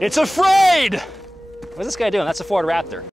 It's afraid! What's this guy doing? That's a Ford Raptor.